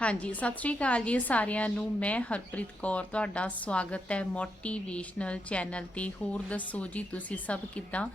ਹਾਂਜੀ, ਸਤਿ ਸ਼੍ਰੀ ਅਕਾਲ ਜੀ ਸਾਰਿਆਂ ਨੂੰ। ਮੈਂ ਹਰਪ੍ਰੀਤ ਕੌਰ, ਤੁਹਾਡਾ ਸਵਾਗਤ ਹੈ ਮੋਟੀਵੇਸ਼ਨਲ ਚੈਨਲ ਤੇ। ਹੋਰ ਦੱਸੋ ਜੀ, ਤੁਸੀਂ ਸਭ ਕਿੱਦਾਂ?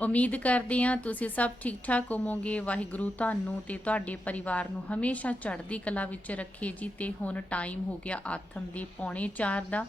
ਉਮੀਦ ਕਰਦੇ ਹਾਂ ਤੁਸੀਂ ਸਭ ਠੀਕ ਠਾਕ ਹੋਵੋਗੇ। ਵਾਹਿਗੁਰੂ ਤੁਹਾਨੂੰ ਤੇ ਤੁਹਾਡੇ ਪਰਿਵਾਰ ਨੂੰ ਹਮੇਸ਼ਾ ਚੜ੍ਹਦੀ ਕਲਾ ਵਿੱਚ ਰੱਖੇ ਜੀ। ਤੇ ਹੁਣ ਟਾਈਮ ਹੋ ਗਿਆ ਆਥਨ ਦੇ ਪੌਣੇ 4 ਦਾ।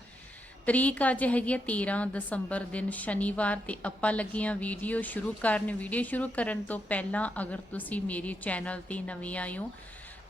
ਤਰੀਕ ਅੱਜ ਹੈਗੀ ਹੈ 13 ਦਸੰਬਰ ਦਿਨ ਸ਼ਨੀਵਾਰ ਤੇ ਆਪਾਂ ਲੱਗੇ ਹਾਂ ਵੀਡੀਓ ਸ਼ੁਰੂ ਕਰਨ। ਵੀਡੀਓ ਸ਼ੁਰੂ ਕਰਨ ਤੋਂ ਪਹਿਲਾਂ ਅਗਰ ਤੁਸੀਂ ਮੇਰੇ ਚੈਨਲ ਤੇ ਨਵੇਂ ਆਏ ਹੋ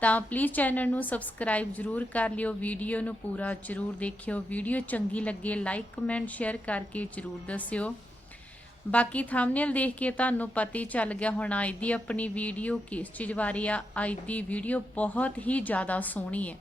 ਤਾਂ ਪਲੀਜ਼ ਚੈਨਲ ਨੂੰ ਸਬਸਕ੍ਰਾਈਬ ਜਰੂਰ ਕਰ ਲਿਓ ਵੀਡੀਓ ਨੂੰ ਪੂਰਾ ਜਰੂਰ ਦੇਖਿਓ ਵੀਡੀਓ ਚੰਗੀ ਲੱਗੇ ਲਾਈਕ ਕਮੈਂਟ ਸ਼ੇਅਰ ਕਰਕੇ ਜਰੂਰ ਦੱਸਿਓ। ਬਾਕੀ ਥੰਬਨੇਲ ਦੇਖ ਕੇ ਤੁਹਾਨੂੰ ਪਤਾ ਹੀ ਚੱਲ ਗਿਆ ਹੁਣ ਅੱਜ ਦੀ ਆਪਣੀ ਵੀਡੀਓ ਕਿਸ ਚੀਜ਼ ਬਾਰੇ ਆ। ਅੱਜ ਦੀ ਵੀਡੀਓ ਬਹੁਤ ਹੀ ਜ਼ਿਆਦਾ ਸੋਹਣੀ ਹੈ।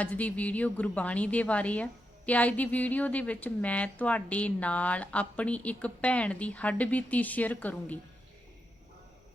ਅੱਜ ਦੀ ਵੀਡੀਓ ਗੁਰਬਾਣੀ ਦੇ ਬਾਰੇ ਆ। ਤੇ ਅੱਜ ਦੀ ਵੀਡੀਓ ਦੇ ਵਿੱਚ ਮੈਂ ਤੁਹਾਡੇ ਨਾਲ ਆਪਣੀ ਇੱਕ ਭੈਣ ਦੀ ਹੱਡਬੀਤੀ ਸ਼ੇਅਰ ਕਰੂੰਗੀ।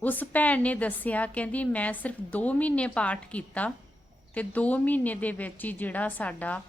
ਉਸ ਭੈਣ ਨੇ ਦੱਸਿਆ, ਕਹਿੰਦੀ, ਮੈਂ ਸਿਰਫ 2 ਮਹੀਨੇ ਪਾਠ ਕੀਤਾ ਤੇ 2 ਮਹੀਨੇ ਦੇ ਵਿੱਚ ਹੀ ਜਿਹੜਾ ਸਾਡਾ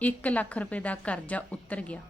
1 ਲੱਖ ਰੁਪਏ ਦਾ ਕਰਜ਼ਾ ਉਤਰ ਗਿਆ।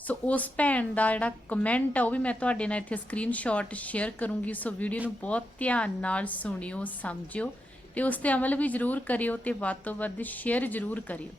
ਸੋ ਉਸ ਭੈਣ ਦਾ ਜਿਹੜਾ ਕਮੈਂਟ ਆ, ਉਹ ਵੀ ਮੈਂ ਤੁਹਾਡੇ ਨਾਲ ਇੱਥੇ ਸਕਰੀਨਸ਼ਾਟ ਸ਼ੇਅਰ ਕਰੂੰਗੀ। ਸੋ ਵੀਡੀਓ ਨੂੰ ਬਹੁਤ ਧਿਆਨ ਨਾਲ ਸੁਣਿਓ, ਸਮਝਿਓ ਤੇ ਉਸ ਤੇ ਅਮਲ ਵੀ ਜ਼ਰੂਰ ਕਰਿਓ ਤੇ ਵੱਧ ਤੋਂ ਵੱਧ ਸ਼ੇਅਰ ਜ਼ਰੂਰ ਕਰਿਓ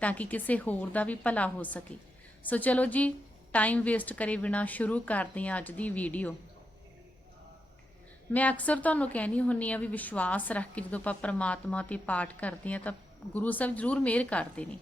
ਤਾਂ ਕਿ ਕਿਸੇ ਹੋਰ ਦਾ ਵੀ ਭਲਾ ਹੋ ਸਕੇ। ਸੋ ਚਲੋ ਜੀ ਟਾਈਮ ਵੇਸਟ ਕਰੇ ਬਿਨਾ ਸ਼ੁਰੂ ਕਰਦੇ ਹਾਂ ਅੱਜ ਦੀ ਵੀਡੀਓ ਮੈਂ ਅਕਸਰ ਤੁਹਾਨੂੰ ਕਹਿਣੀ ਹੁੰਨੀ ਆ ਵੀ ਵਿਸ਼ਵਾਸ ਰੱਖ ਕੇ ਜਦੋਂ ਆਪਾਂ ਪ੍ਰਮਾਤਮਾ ਤੇ ਪਾਠ ਕਰਦੇ ਆ ਤਾਂ ਗੁਰੂ ਸਾਹਿਬ ਜ਼ਰੂਰ ਮਿਹਰ ਕਰਦੇ ਨੇ।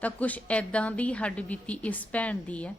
ਤਾਂ ਕੁਝ ਐਦਾਂ ਦੀ ਹੱਡ ਬੀਤੀ ਇਸ ਭੈਣ ਦੀ ਹੈ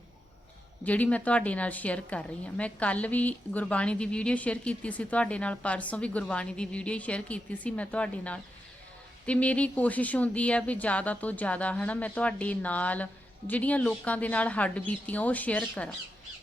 ਜਿਹੜੀ ਮੈਂ ਤੁਹਾਡੇ ਨਾਲ ਸ਼ੇਅਰ ਕਰ ਰਹੀ ਹਾਂ ਮੈਂ ਕੱਲ ਵੀ ਗੁਰਬਾਣੀ ਦੀ ਵੀਡੀਓ ਸ਼ੇਅਰ ਕੀਤੀ ਸੀ, ਤੁਹਾਡੇ ਨਾਲ ਪਰਸੋਂ ਵੀ ਗੁਰਬਾਣੀ ਦੀ ਵੀਡੀਓ ਸ਼ੇਅਰ ਕੀਤੀ ਸੀ ਮੈਂ ਤੁਹਾਡੇ ਨਾਲ। ਤੇ ਮੇਰੀ ਕੋਸ਼ਿਸ਼ ਹੁੰਦੀ ਹੈ ਵੀ ਜ਼ਿਆਦਾ ਤੋਂ ਜ਼ਿਆਦਾ ਹਨਾ ਮੈਂ ਤੁਹਾਡੇ ਨਾਲ, ਜਿਹੜੀਆਂ ਲੋਕਾਂ ਦੇ ਨਾਲ ਹੱਡ ਬੀਤੀਆਂ ਉਹ ਸ਼ੇਅਰ ਕਰਾਂ।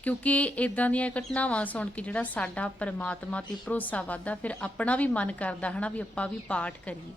ਕਿਉਂਕਿ ਇਦਾਂ ਦੀਆਂ ਘਟਨਾਵਾਂ ਸੁਣ ਕੇ ਜਿਹੜਾ ਸਾਡਾ ਪਰਮਾਤਮਾ ਤੇ ਭਰੋਸਾ ਵੱਧਦਾ, ਫਿਰ ਆਪਣਾ ਵੀ ਮਨ ਕਰਦਾ ਹਨਾ ਵੀ ਆਪਾਂ ਵੀ ਪਾਠ ਕਰੀਏ।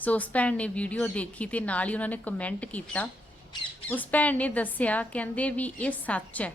ਸੋ ਉਸ ਭੈਣ ਨੇ ਵੀਡੀਓ ਦੇਖੀ ਤੇ ਨਾਲ ਹੀ ਉਹਨਾਂ ਨੇ ਕਮੈਂਟ ਕੀਤਾ। ਉਸ ਭੈਣ ਨੇ ਦੱਸਿਆ, ਕਹਿੰਦੇ ਵੀ ਇਹ ਸੱਚ ਹੈ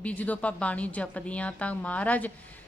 ਵੀ ਜਦੋਂ ਆਪਾਂ ਬਾਣੀ ਜਪਦੇ ਆ ਤਾਂ ਮਹਾਰਾਜ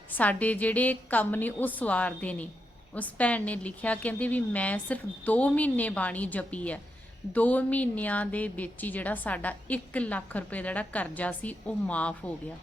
ਸਾਡੇ ਜਿਹੜੇ ਕੰਮ ਨੇ ਉਹ ਸਵਾਰਦੇ ਨੇ। ਉਸ ਭੈਣ ਨੇ ਲਿਖਿਆ, ਕਹਿੰਦੇ ਵੀ ਮੈਂ ਸਿਰਫ 2 ਮਹੀਨੇ ਬਾਣੀ ਜਪੀ ਹੈ। 2 ਮਹੀਨਿਆਂ ਦੇ ਵਿੱਚ ਹੀ ਜਿਹੜਾ ਸਾਡਾ 1 ਲੱਖ ਰੁਪਏ ਦਾ ਜਿਹੜਾ ਕਰਜ਼ਾ ਸੀ, ਉਹ ਮਾਫ ਹੋ ਗਿਆ।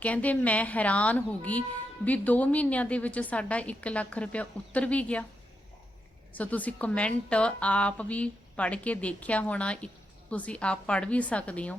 ਕਹਿੰਦੇ ਮੈਂ ਹੈਰਾਨ ਹੋ ਗਈ ਵੀ 2 ਮਹੀਨਿਆਂ ਦੇ ਵਿੱਚ ਸਾਡਾ 1 ਲੱਖ ਰੁਪਇਆ ਉੱਤਰ ਵੀ ਗਿਆ। ਸੋ ਤੁਸੀਂ ਕਮੈਂਟ ਆਪ ਵੀ ਪੜ੍ਹ ਕੇ ਦੇਖਿਆ ਹੋਣਾ ਇੱਕ ਤੁਸੀਂ ਆਪ ਪੜ੍ਹ ਵੀ ਸਕਦੇ ਹੋ।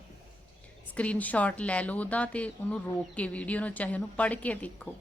ਸਕਰੀਨਸ਼ਾਟ ਲੈ ਲਓ ਉਹਦਾ ਤੇ ਉਹਨੂੰ ਰੋਕ ਕੇ ਵੀਡੀਓ ਨੂੰ ਚਾਹੇ ਉਹਨੂੰ ਪੜ੍ਹ ਕੇ ਦੇਖੋ।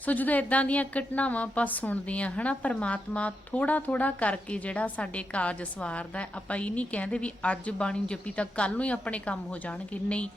ਸੋ ਜਦੋਂ ਇਦਾਂ ਦੀਆਂ ਘਟਨਾਵਾਂ ਆਪਾਂ ਸੁਣਦੇ ਆ ਹਨਾ, ਪਰਮਾਤਮਾ ਥੋੜਾ ਥੋੜਾ ਕਰਕੇ ਜਿਹੜਾ ਸਾਡੇ ਕਾਰਜ ਸਵਾਰਦਾ ਹੈ, ਆਪਾਂ ਇਹ ਨਹੀਂ ਕਹਿੰਦੇ ਵੀ ਅੱਜ ਬਾਣੀ ਜਪੀ ਤਾਂ ਕੱਲ ਨੂੰ ਹੀ ਆਪਣੇ ਕੰਮ ਹੋ ਜਾਣਗੇ। ਨਹੀਂ,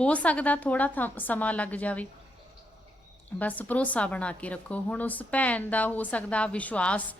ਹੋ ਸਕਦਾ ਥੋੜਾ ਸਮਾਂ ਲੱਗ ਜਾਵੇ। ਬਸ ਭਰੋਸਾ ਬਣਾ ਕੇ ਰੱਖੋ। ਹੁਣ ਉਸ ਭੈਣ ਦਾ ਹੋ ਸਕਦਾ ਵਿਸ਼ਵਾਸ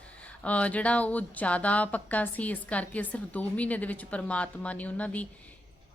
ਜਿਹੜਾ ਉਹ ਜ਼ਿਆਦਾ ਪੱਕਾ ਸੀ, ਇਸ ਕਰਕੇ ਸਿਰਫ 2 ਮਹੀਨੇ ਦੇ ਵਿੱਚ ਪਰਮਾਤਮਾ ਨੇ ਉਹਨਾਂ ਦੀ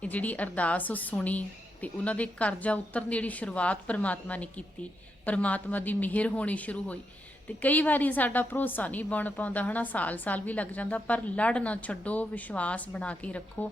ਜਿਹੜੀ ਅਰਦਾਸ ਉਹ ਸੁਣੀ ਤੇ ਉਹਨਾਂ ਦੇ ਕਰਜ਼ਾ ਉਤਰਨ ਦੀ ਜਿਹੜੀ ਸ਼ੁਰੂਆਤ ਪਰਮਾਤਮਾ ਨੇ ਕੀਤੀ। ਪਰਮਾਤਮਾ ਦੀ ਮਿਹਰ ਹੋਣੀ ਸ਼ੁਰੂ ਹੋਈ। ਤੇ ਕਈ ਵਾਰੀ ਸਾਡਾ ਭਰੋਸਾ ਨਹੀਂ ਬਣ ਪਾਉਂਦਾ, ਹਨਾ? ਸਾਲ-ਸਾਲ ਵੀ ਲੱਗ ਜਾਂਦਾ, ਪਰ ਲੜ ਨਾ ਛੱਡੋ, ਵਿਸ਼ਵਾਸ ਬਣਾ ਕੇ ਰੱਖੋ।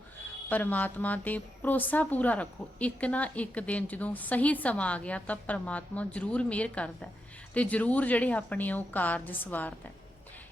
ਪਰਮਾਤਮਾ ਤੇ ਭਰੋਸਾ ਪੂਰਾ ਰੱਖੋ। ਇੱਕ ਨਾ ਇੱਕ ਦਿਨ ਜਦੋਂ ਸਹੀ ਸਮਾਂ ਆ ਗਿਆ, ਤਾਂ ਪਰਮਾਤਮਾ ਜ਼ਰੂਰ ਮਿਹਰ ਕਰਦਾ ਹੈ ਤੇ ਜ਼ਰੂਰ ਜਿਹੜੇ ਆਪਣੇ ਉਹ ਕਾਰਜ ਸਵਾਰਦਾ ਹੈ।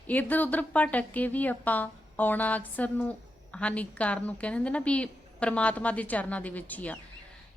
ਇੱਧਰ ਉੱਧਰ ਭਟਕ ਕੇ ਵੀ ਆਪਾਂ ਆਉਣਾ ਅਕਸਰ ਨੂੰ, ਹਾਨੀਕਾਰ ਨੂੰ ਕਹਿੰਦੇ ਹੁੰਦੇ ਨਾ ਵੀ ਪਰਮਾਤਮਾ ਦੇ ਚਰਨਾਂ ਦੇ ਵਿੱਚ ਹੀ ਆ।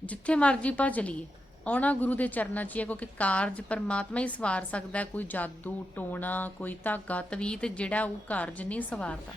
ਜਿੱਥੇ ਮਰਜ਼ੀ ਭੱਜ ਲਈਏ। ਆਉਣਾ ਗੁਰੂ ਦੇ ਚਰਨਾਂ 'ਚ ਹੀ ਆ ਕਿਉਂਕਿ ਕਾਰਜ ਪਰਮਾਤਮਾ ਹੀ ਸਵਾਰ ਸਕਦਾ ਹੈ, ਕੋਈ ਜਾਦੂ ਟੋਣਾ ਕੋਈ ਧਾਗਾ ਤਵੀਤ ਜਿਹੜਾ ਉਹ ਕਾਰਜ ਨਹੀਂ ਸਵਾਰਦਾ।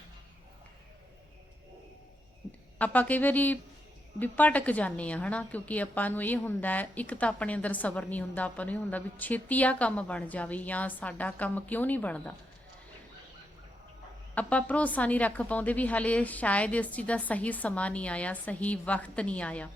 ਆਪਾਂ ਕਈ ਵਾਰੀ ਵੀ ਭਟਕ ਜਾਂਦੇ ਆ ਹਨਾ? ਕਿਉਂਕਿ ਆਪਾਂ ਨੂੰ ਇਹ ਹੁੰਦਾ ਹੈ ਇੱਕ ਤਾਂ ਆਪਣੇ ਅੰਦਰ ਸਬਰ ਨਹੀਂ ਹੁੰਦਾ ਆਪਾਂ ਨੂੰ ਇਹ ਹੁੰਦਾ ਵੀ ਛੇਤੀ ਆ ਕੰਮ ਬਣ ਜਾਵੇ ਜਾਂ ਸਾਡਾ ਕੰਮ ਕਿਉਂ ਨਹੀਂ ਬਣਦਾ। ਆਪਾਂ ਭਰੋਸਾ ਨਹੀਂ ਰੱਖ ਪਾਉਂਦੇ ਵੀ ਹਲੇ ਸ਼ਾਇਦ ਇਸ ਚੀਜ਼ ਦਾ ਸਹੀ ਸਮਾਂ ਨਹੀਂ ਆਇਆ ਸਹੀ ਵਕਤ ਨਹੀਂ ਆਇਆ।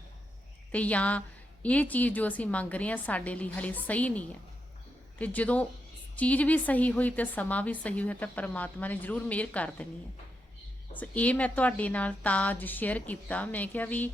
ਤੇ ਜਾਂ ਇਹ ਚੀਜ਼ ਜੋ ਅਸੀਂ ਮੰਗ ਰਹੇ ਹਾਂ ਸਾਡੇ ਲਈ ਹਲੇ ਸਹੀ ਨਹੀਂ ਹੈ। ਤੇ ਜਦੋਂ ਚੀਜ਼ ਵੀ ਸਹੀ ਹੋਈ ਤੇ ਸਮਾਂ ਵੀ ਸਹੀ ਹੋਇਆ ਤਾਂ ਪਰਮਾਤਮਾ ਨੇ ਜ਼ਰੂਰ ਮਿਹਰ ਕਰ ਦੇਣੀ ਹੈ। ਸੋ ਇਹ ਮੈਂ ਤੁਹਾਡੇ ਨਾਲ ਤਾਂ ਅੱਜ ਸ਼ੇਅਰ ਕੀਤਾ। ਮੈਂ ਕਿਹਾ ਵੀ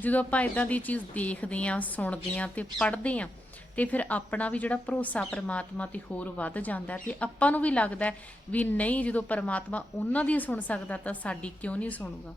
ਜਦੋਂ ਆਪਾਂ ਇਦਾਂ ਦੀ ਚੀਜ਼ ਦੇਖਦੇ ਆਂ ਸੁਣਦੇ ਆਂ ਤੇ ਪੜ੍ਹਦੇ ਆਂ ਤੇ ਫਿਰ ਆਪਣਾ ਵੀ ਜਿਹੜਾ ਭਰੋਸਾ ਪਰਮਾਤਮਾ ਤੇ ਹੋਰ ਵੱਧ ਜਾਂਦਾ ਹੈ ਤੇ ਆਪਾਂ ਨੂੰ ਵੀ ਲੱਗਦਾ ਵੀ ਨਹੀਂ, ਜਦੋਂ ਪਰਮਾਤਮਾ ਉਹਨਾਂ ਦੀ ਸੁਣ ਸਕਦਾ ਤਾਂ ਸਾਡੀ ਕਿਉਂ ਨਹੀਂ ਸੁਣੂਗਾ?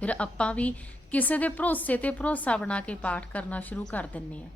ਫਿਰ ਆਪਾਂ ਵੀ ਕਿਸੇ ਦੇ ਭਰੋਸੇ ਤੇ ਭਰੋਸਾ ਬਣਾ ਕੇ ਪਾਠ ਕਰਨਾ ਸ਼ੁਰੂ ਕਰ ਦਿੰਨੇ ਆ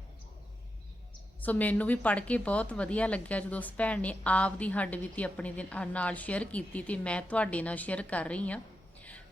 ਸੋ ਮੈਨੂੰ ਵੀ ਪੜ੍ਹ ਕੇ ਬਹੁਤ ਵਧੀਆ ਲੱਗਿਆ ਜਦੋਂ ਉਸ ਭੈਣ ਨੇ ਆਪ ਦੀ ਹੱਡ ਬੀਤੀ ਆਪਣੇ ਦੇ ਨਾਲ ਸ਼ੇਅਰ ਕੀਤੀ ਤੇ ਮੈਂ ਤੁਹਾਡੇ ਨਾਲ ਸ਼ੇਅਰ ਕਰ ਰਹੀ ਹਾਂ।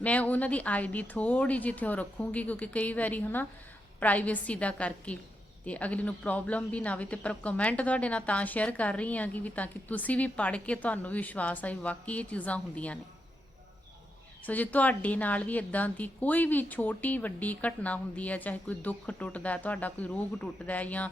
ਮੈਂ ਉਹਨਾਂ ਦੀ ਆਈਡੀ ਥੋੜੀ ਜਿਹੀ ਤੇ ਉਹ ਰੱਖੂੰਗੀ ਕਿਉਂਕਿ ਕਈ ਵਾਰੀ ਹਨਾ ਪ੍ਰਾਈਵੇਸੀ ਦਾ ਕਰਕੇ ਤੇ ਅਗਲੇ ਨੂੰ ਪ੍ਰੋਬਲਮ ਵੀ ਨਾ ਆਵੇ ਤੇ ਪਰ ਕਮੈਂਟ ਤੁਹਾਡੇ ਨਾਲ ਤਾਂ ਸ਼ੇਅਰ ਕਰ ਰਹੀ ਹਾਂ ਕਿ ਵੀ ਤਾਂ ਕਿ ਤੁਸੀਂ ਵੀ ਪੜ੍ਹ ਕੇ ਤੁਹਾਨੂੰ ਵੀ ਵਿਸ਼ਵਾਸ ਆਏ, ਵਾਕਈ ਇਹ ਚੀਜ਼ਾਂ ਹੁੰਦੀਆਂ ਨੇ। ਸੋ ਜੇ ਤੁਹਾਡੇ ਨਾਲ ਵੀ ਇਦਾਂ ਦੀ ਕੋਈ ਵੀ ਛੋਟੀ ਵੱਡੀ ਘਟਨਾ ਹੁੰਦੀ ਹੈ ਚਾਹੇ ਕੋਈ ਦੁੱਖ ਟੁੱਟਦਾ ਤੁਹਾਡਾ ਕੋਈ ਰੋਗ ਟੁੱਟਦਾ ਜਾਂ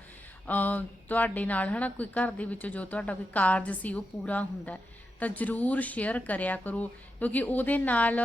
ਤੁਹਾਡੇ ਨਾਲ ਹਨਾ ਕੋਈ ਘਰ ਦੇ ਵਿੱਚ ਜੋ ਤੁਹਾਡਾ ਕੋਈ ਕਾਰਜ ਸੀ ਉਹ ਪੂਰਾ ਹੁੰਦਾ ਤਾਂ ਜਰੂਰ ਸ਼ੇਅਰ ਕਰਿਆ ਕਰੋ। ਕਿਉਂਕਿ ਉਹਦੇ ਨਾਲ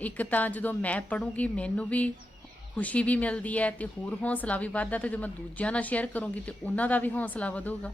ਇੱਕ ਤਾਂ ਜਦੋਂ ਮੈਂ ਪੜੂੰਗੀ ਮੈਨੂੰ ਵੀ ਖੁਸ਼ੀ ਵੀ ਮਿਲਦੀ ਹੈ ਤੇ ਹੋਰ ਹੌਸਲਾ ਵੀ ਵੱਧਦਾ ਤੇ ਜਦੋਂ ਮੈਂ ਦੂਜਿਆਂ ਨਾਲ ਸ਼ੇਅਰ ਕਰੂੰਗੀ ਤੇ ਉਹਨਾਂ ਦਾ ਵੀ ਹੌਸਲਾ ਵਧੂਗਾ।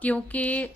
ਕਿਉਂਕਿ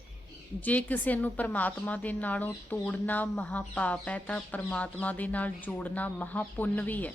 ਜੇ ਕਿਸੇ ਨੂੰ ਪਰਮਾਤਮਾ ਦੇ ਨਾਲੋਂ ਤੋੜਨਾ ਮਹਾ ਪਾਪ ਹੈ, ਤਾਂ ਪਰਮਾਤਮਾ ਦੇ ਨਾਲ ਜੋੜਨਾ ਮਹਾਪੁੰਨ ਵੀ ਹੈ।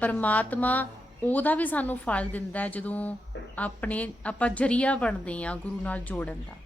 ਪਰਮਾਤਮਾ ਉਹਦਾ ਵੀ ਸਾਨੂੰ ਫਲ ਦਿੰਦਾ ਜਦੋਂ ਆਪਣੇ, ਆਪਾਂ ਜਰੀਆ ਬਣਦੇ ਆ ਗੁਰੂ ਨਾਲ ਜੋੜਨ ਦਾ।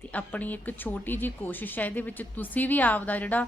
ਤੇ ਆਪਣੀ ਇੱਕ ਛੋਟੀ ਜੀ ਕੋਸ਼ਿਸ਼ ਹੈ, ਇਹਦੇ ਵਿੱਚ ਤੁਸੀਂ ਵੀ ਆਪ ਦਾ ਜਿਹੜਾ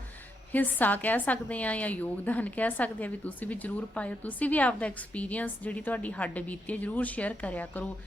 ਹਿੱਸਾ ਕਹਿ ਸਕਦੇ ਆ ਜਾਂ ਯੋਗਦਾਨ ਕਹਿ ਸਕਦੇ ਆ ਵੀ ਤੁਸੀਂ ਵੀ ਜਰੂਰ ਪਾਇਓ। ਤੁਸੀਂ ਵੀ ਆਪ ਦਾ ਐਕਸਪੀਰੀਅੰਸ ਜਿਹੜੀ ਤੁਹਾਡੀ ਹੱਡ ਬੀਤੀ ਹੈ, ਜਰੂਰ ਸ਼ੇਅਰ ਕਰਿਆ ਕਰੋ।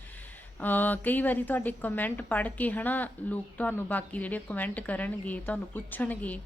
ਕਈ ਵਾਰੀ ਤੁਹਾਡੇ ਕਮੈਂਟ ਪੜ੍ਹ ਕੇ ਹਨਾ ਲੋਕ ਤੁਹਾਨੂੰ ਬਾਕੀ ਜਿਹੜੇ ਕਮੈਂਟ ਕਰਨਗੇ, ਤੁਹਾਨੂੰ ਪੁੱਛਣਗੇ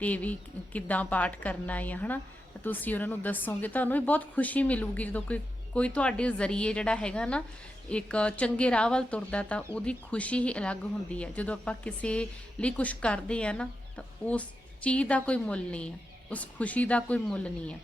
ਤੇ ਵੀ ਕਿੱਦਾਂ ਪਾਠ ਕਰਨਾ ਹੈ ਜਾਂ ਹਨਾ ਤੁਸੀਂ ਉਹਨਾਂ ਨੂੰ ਦੱਸੋਗੇ, ਤੁਹਾਨੂੰ ਵੀ ਬਹੁਤ ਖੁਸ਼ੀ ਮਿਲੂਗੀ ਜਦੋਂ ਕੋਈ ਕੋਈ ਤੁਹਾਡੇ ਜ਼ਰੀਏ ਜਿਹੜਾ ਹੈਗਾ ਨਾ ਇੱਕ ਚੰਗੇ ਰਾਹ ਵੱਲ ਤੁਰਦਾ ਤਾਂ ਉਹਦੀ ਖੁਸ਼ੀ ਹੀ ਅਲੱਗ ਹੁੰਦੀ ਹੈ। ਜਦੋਂ ਆਪਾਂ ਕਿਸੇ ਲਈ ਕੁਝ ਕਰਦੇ ਆ ਨਾ, ਤਾਂ ਉਸ ਚੀਜ਼ ਦਾ ਕੋਈ ਮੁੱਲ ਨਹੀਂ ਹੈ, ਉਸ ਖੁਸ਼ੀ ਦਾ ਕੋਈ ਮੁੱਲ ਨਹੀਂ ਹੈ।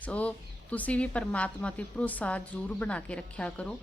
ਸੋ ਤੁਸੀਂ ਵੀ ਪਰਮਾਤਮਾ ਤੇ ਭਰੋਸਾ ਜ਼ਰੂਰ ਬਣਾ ਕੇ ਰੱਖਿਆ ਕਰੋ।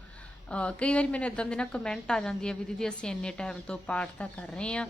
ਕਈ ਵਾਰੀ ਮੈਨੂੰ ਇਦਾਂ ਦੇ ਨਾ ਕਮੈਂਟ ਆ ਜਾਂਦੀ ਆ ਵੀ ਦੀਦੀ ਅਸੀਂ ਇੰਨੇ ਟਾਈਮ ਤੋਂ ਪਾਠ ਤਾਂ ਕਰ ਰਹੇ ਆ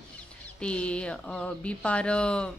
ਤੇ ਵੀ ਪਰ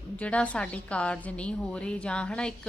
ਜਿਹੜਾ ਸਾਡੇ ਕਾਰਜ ਨਹੀਂ ਹੋ ਰਹੇ ਜਾਂ ਹਨਾ ਇੱਕ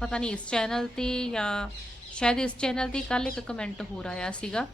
ਪਤਾ ਨਹੀਂ ਇਸ ਚੈਨਲ ਤੇ ਜਾਂ ਸ਼ਾਇਦ ਇਸ ਚੈਨਲ ਤੇ ਕੱਲ ਇੱਕ ਕਮੈਂਟ ਹੋਰ ਆਇਆ ਸੀਗਾ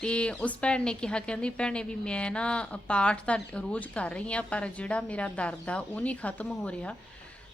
ਤੇ ਉਸ ਭੈਣ ਨੇ ਕਿਹਾ, ਕਹਿੰਦੀ ਭੈਣੇ ਵੀ ਮੈਂ ਨਾ ਪਾਠ ਤਾਂ ਰੋਜ਼ ਕਰ ਰਹੀ ਆ ਪਰ ਜਿਹੜਾ ਮੇਰਾ ਦਰਦ ਆ ਉਹ ਨਹੀਂ ਖਤਮ ਹੋ ਰਿਹਾ।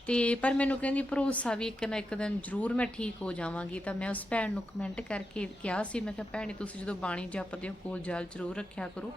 ਤੇ ਪਰ ਮੈਨੂੰ ਕਹਿੰਦੀ ਭਰੋਸਾ ਵੀ ਇੱਕ ਨਾ ਇੱਕ ਦਿਨ ਜ਼ਰੂਰ ਮੈਂ ਠੀਕ ਹੋ ਜਾਵਾਂਗੀ। ਤਾਂ ਮੈਂ ਉਸ ਭੈਣ ਨੂੰ ਕਮੈਂਟ ਕਰਕੇ ਕਿਹਾ ਸੀ, ਮੈਂ ਕਿਹਾ, ਭੈਣੇ, ਤੁਸੀਂ ਜਦੋਂ ਬਾਣੀ ਜਪਦੇ ਹੋ ਕੋਲ ਜਲ ਜ਼ਰੂਰ ਰੱਖਿਆ ਕਰੋ।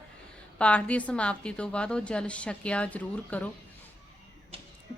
ਪਾਠ ਦੀ ਸਮਾਪਤੀ ਤੋਂ ਬਾਅਦ ਉਹ ਜਲ ਛਕਿਆ ਜ਼ਰੂਰ ਕਰੋ।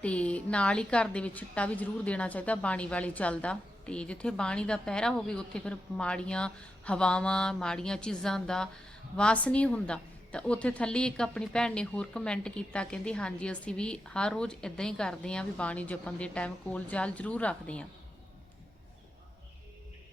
ਤੇ ਨਾਲ ਹੀ ਘਰ ਦੇ ਵਿੱਚ ਛਿੱਟਾ ਵੀ ਜ਼ਰੂਰ ਦੇਣਾ ਚਾਹੀਦਾ, ਬਾਣੀ ਵਾਲੇ ਚੱਲਦਾ ਤੇ ਜਿੱਥੇ ਬਾਣੀ ਦਾ ਪਹਿਰਾ ਹੋਵੇ, ਉੱਥੇ ਫਿਰ ਮਾੜੀਆਂ ਹਵਾਵਾਂ, ਮਾੜੀਆਂ ਚੀਜ਼ਾਂ ਦਾ ਵਾਸ ਨਹੀਂ ਹੁੰਦਾ। ਤਾਂ ਉੱਥੇ ਥੱਲੇ ਇੱਕ ਆਪਣੀ ਭੈਣ ਨੇ ਹੋਰ ਕਮੈਂਟ ਕੀਤਾ, ਕਹਿੰਦੀ, ਹਾਂਜੀ, ਅਸੀਂ ਵੀ ਹਰ ਰੋਜ਼ ਇਦਾਂ ਹੀ ਕਰਦੇ ਆਂ ਵੀ ਬਾਣੀ ਜਪਣ ਦੇ ਟਾਈਮ ਕੋਲ ਜਾਲ ਜ਼ਰੂਰ ਰੱਖਦੇ ਆਂ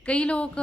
ਕਈ ਲੋਕ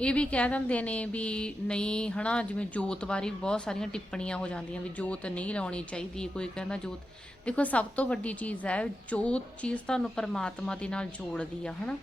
ਇਹ ਵੀ ਕਹਿ ਦਿੰਦੇ ਨੇ ਵੀ ਨਹੀਂ, ਹਨਾ, ਜਿਵੇਂ ਜੋਤ ਬਾਰੇ ਬਹੁਤ ਸਾਰੀਆਂ ਟਿੱਪਣੀਆਂ ਹੋ ਜਾਂਦੀਆਂ ਵੀ ਜੋਤ ਨਹੀਂ ਲਾਉਣੀ ਚਾਹੀਦੀ, ਕੋਈ ਕਹਿੰਦਾ ਜੋਤ। ਦੇਖੋ, ਸਭ ਤੋਂ ਵੱਡੀ ਚੀਜ਼ ਹੈ, ਜੋਤ ਚੀਜ਼ ਤੁਹਾਨੂੰ ਪਰਮਾਤਮਾ ਦੇ ਨਾਲ ਜੋੜਦੀ ਆ, ਹਨਾ।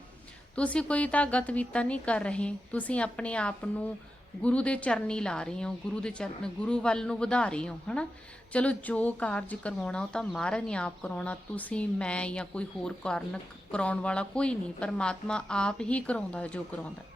ਤੁਸੀਂ ਕੋਈ ਤਾਂ ਗਤਵੀਤਾ ਨਹੀਂ ਕਰ ਰਹੇ, ਤੁਸੀਂ ਆਪਣੇ ਆਪ ਨੂੰ ਗੁਰੂ ਦੇ ਚਰਨੀ ਲਾ ਰਹੇ ਹੋ, ਗੁਰੂ ਦੇ ਚਰਨ, ਗੁਰੂ ਵੱਲ ਨੂੰ ਵਧਾ ਰਹੇ ਹੋ, ਹਨਾ ਚਲੋ, ਜੋ ਕਾਰਜ ਕਰਵਾਉਣਾ, ਉਹ ਤਾਂ ਮਹਾਰਾਜ ਨੇ ਆਪ ਕਰਾਉਣਾ, ਤੁਸੀਂ, ਮੈਂ ਜਾਂ ਕੋਈ ਹੋਰ ਕਾਰਨ ਕਰਾਉਣ ਵਾਲਾ ਕੋਈ ਨਹੀਂ, ਪਰਮਾਤਮਾ ਆਪ ਹੀ ਕਰਾਉਂਦਾ ਜੋ ਕਰਾਉਂਦਾ ਹੈ।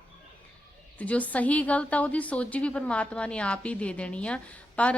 ਤੇ ਜੋ ਸਹੀ ਗਲਤ ਆ ਉਹਦੀ ਸੋਝ ਵੀ ਪਰਮਾਤਮਾ ਨੇ ਆਪ ਹੀ ਦੇ ਦੇਣੀ ਆ, ਪਰ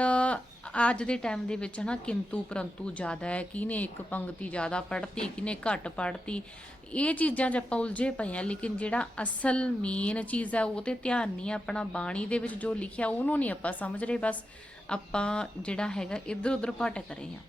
ਅੱਜ ਦੇ ਟਾਈਮ ਦੇ ਵਿੱਚ ਹਨਾ ਕਿੰਤੂ ਪਰੰਤੂ ਜ਼ਿਆਦਾ ਹੈ, ਕਿਹਨੇ ਇੱਕ ਪੰਗਤੀ ਜ਼ਿਆਦਾ ਪੜ੍ਹਤੀ, ਕਿਹਨੇ ਘੱਟ ਪੜ੍ਹਤੀ। ਇਹ ਚੀਜ਼ਾਂ 'ਚ ਆਪਾਂ ਉਲਝੇ ਪਏ ਆ ਲੇਕਿਨ ਜਿਹੜਾ ਅਸਲ ਮੇਨ ਚੀਜ਼ ਆ ਉਹ ਤੇ ਧਿਆਨ ਨਹੀਂ ਆ ਆਪਣਾ ਬਾਣੀ ਦੇ ਵਿੱਚ ਜੋ ਲਿਖਿਆ, ਉਹਨੂੰ ਨਹੀਂ ਆਪਾਂ ਸਮਝ ਰਹੇ। ਬਸ ਆਪਾਂ ਜਿਹੜਾ ਹੈਗਾ ਇੱਧਰ ਉੱਧਰ ਭਟਕ ਰਹੇ ਆ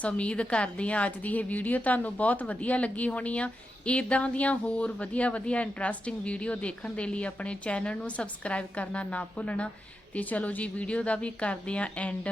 ਸੋ ਉਮੀਦ ਕਰਦੇ ਹਾਂ ਅੱਜ ਦੀ ਇਹ ਵੀਡੀਓ ਤੁਹਾਨੂੰ ਬਹੁਤ ਵਧੀਆ ਲੱਗੀ ਹੋਣੀ ਆ। ਇਦਾਂ ਦੀਆਂ ਹੋਰ ਵਧੀਆ ਵਧੀਆ ਇੰਟਰਸਟਿੰਗ ਵੀਡੀਓ ਦੇਖਣ ਦੇ ਲਈ ਆਪਣੇ ਚੈਨਲ ਨੂੰ ਸਬਸਕ੍ਰਾਈਬ ਕਰਨਾ ਨਾ ਭੁੱਲਣਾ। ਤੇ ਚਲੋ ਜੀ ਵੀਡੀਓ ਦਾ ਵੀ ਕਰਦੇ ਆ ਐਂਡ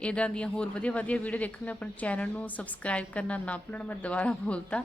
ਇਦਾਂ ਦੀਆਂ ਹੋਰ ਵਧੀਆ ਵਧੀਆ ਵੀਡੀਓ ਦੇਖਣ ਲਈ ਆਪਣੇ ਚੈਨਲ ਨੂੰ ਸਬਸਕ੍ਰਾਈਬ ਕਰਨਾ ਨਾ ਭੁੱਲਣਾ, ਮੈਂ ਦੁਬਾਰਾ ਬੋਲਤਾ।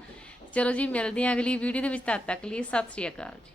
ਚਲੋ ਜੀ, ਮਿਲਦੇ ਹਾਂ ਅਗਲੀ ਵੀਡੀਓ ਦੇ ਵਿੱਚ, ਤਦ ਤੱਕ ਲਈ ਸਤਿ ਸ਼੍ਰੀ ਅਕਾਲ ਜੀ।